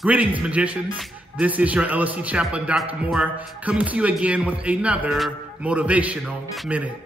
Greetings, magicians. This is your LOC chaplain, Dr. Moore, coming to you again with another motivational minute.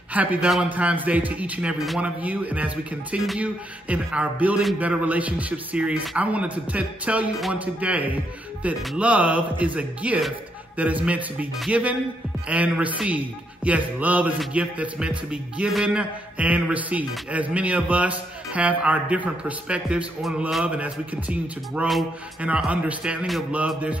Happy Valentine's Day to each and every one of you. And as we continue in our Building Better Relationships series, I wanted to tell you on today that love is a gift that is meant to be given and received. Yes, love is a gift that's meant to be given and received. As many of us have our different perspectives on love, and as we continue to grow in our understanding of love, there's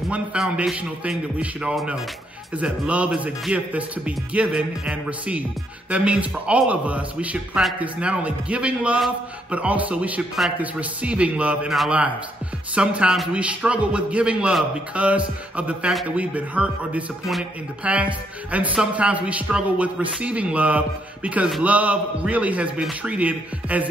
one foundational thing that we should all know is that love is a gift that's to be given and received. That means for all of us, we should practice not only giving love, but also we should practice receiving love in our lives. Sometimes we struggle with giving love because of the fact that we've been hurt or disappointed in the past. And sometimes we struggle with receiving love because love really has been treated as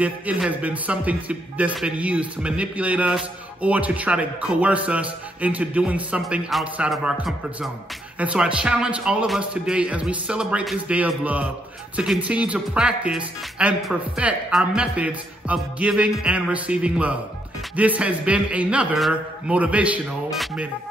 if it has been something to, that's been used to manipulate us or to try to coerce us into doing something outside of our comfort zone. And so I challenge all of us today as we celebrate this day of love to continue to practice and perfect our methods of giving and receiving love. This has been another motivational minute.